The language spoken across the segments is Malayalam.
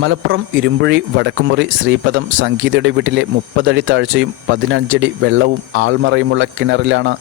മലപ്പുറം ഇരുമ്പുഴി വടക്കുമുറി ശ്രീപദം സംഗീതയുടെ വീട്ടിലെ മുപ്പതടി താഴ്ചയും പതിനഞ്ചടി വെള്ളവും ആൾമറയുമുള്ള കിണറിലാണ്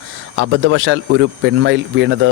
അബദ്ധവശാൽ ഒരു പെൺമയിൽ വീണത്.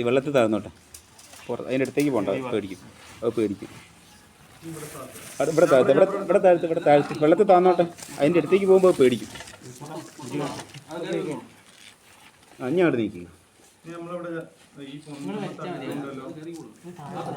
ഈ വെള്ളത്തിൽ താഴ്ന്നോട്ടെ. അതിന്റെ അടുത്തേക്ക് പോകണ്ട പേടിക്കും. അത് പേടിക്കും. അവിടെ ഇവിടെ താഴ്ത്ത് ഇവിടെ ഇവിടെ താഴ്ത്ത് ഇവിടെ താഴ്ത്ത്. വെള്ളത്തിൽ താഴ്ന്നോട്ടെ. അതിന്റെ അടുത്തേക്ക് പോകുമ്പോൾ പേടിക്കും.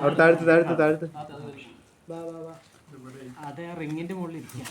അവിടെ താഴ്ത്ത് താഴ്ത്ത് താഴ്ത്ത്. അതെ ആ റിങ്ങിന്റെ മുകളിൽ ഇരിക്കും.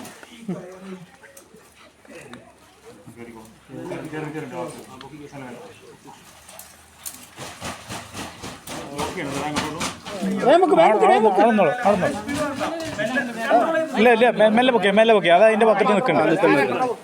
ഇല്ല ഇല്ല മെല്ലെ പൊക്കെ മെല്ലെ പൊക്കെ അതാ അതിന്റെ പക്കത്ത് നിൽക്കണം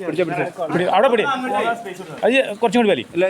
പിടിച്ചോ പിടിച്ചോ. പിടി അവിടെ പിടി. അത് കുറച്ചും കൂടി വലി. അല്ല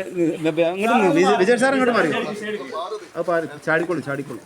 അങ്ങോട്ട് നിന്ന്. വിജയ്- സാർ അങ്ങോട്ട് മാറി. ചാടിക്കോളൂ ചാടിക്കോളൂ.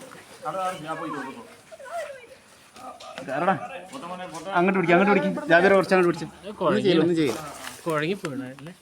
അങ്ങോട്ട് പിടിക്കും അങ്ങോട്ട് പിടിക്കും. ജാബിറ കുറച്ച് അങ്ങോട്ട് പിടിച്ചു. ഒന്നും ചെയ്യില്ല ഒന്നും ചെയ്യില്ല കുഴങ്ങി പോയില്ലേ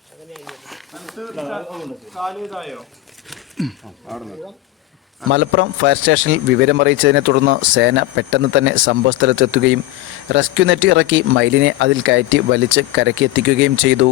മലപ്പുറം ഫയർ സ്റ്റേഷനിൽ വിവരമറിയിച്ചതിനെ തുടർന്ന് സേന പെട്ടെന്ന് തന്നെ സംഭവസ്ഥലത്തെത്തുകയും റെസ്ക്യൂ നെറ്റ് ഇറക്കി മയിലിനെ അതിൽ കയറ്റി വലിച്ച് കരക്കെത്തിക്കുകയും ചെയ്തു.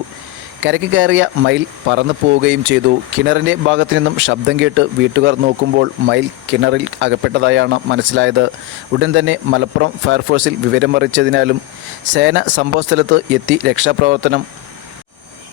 കരയ്ക്ക് കയറിയ മയിൽ പറന്നു പോവുകയും ചെയ്തു. കിണറിന്റെ ഭാഗത്തു നിന്നും ശബ്ദം കേട്ട് വീട്ടുകാർ നോക്കുമ്പോൾ മയിൽ കിണറിൽ അകപ്പെട്ടതായാണ് മനസ്സിലായത്. ഉടൻ തന്നെ മലപ്പുറം ഫയർഫോഴ്സിൽ വിവരമറിയിച്ചതിനാലും സേന സംഭവസ്ഥലത്ത് എത്തി രക്ഷാപ്രവർത്തനം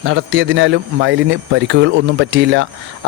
നടത്തിയതിനാലും മയിലിന് പരിക്കുകൾ ഒന്നും പറ്റിയില്ല.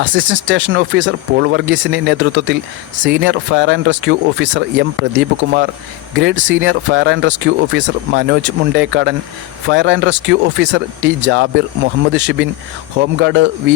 അസിസ്റ്റന്റ് സ്റ്റേഷൻ ഓഫീസർ പോൾ വർഗീസിന്റെ നേതൃത്വത്തിൽ senior fire and rescue officer M Pradeep Kumar grade senior fire and rescue officer Manoj Mundekkadan fire and rescue officer T Jabir Muhammad Shibin home guard V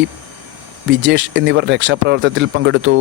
Vijesh എന്നിവർ രക്ഷാപ്രവർത്തനത്തിൽ പങ്കെടുത്തു.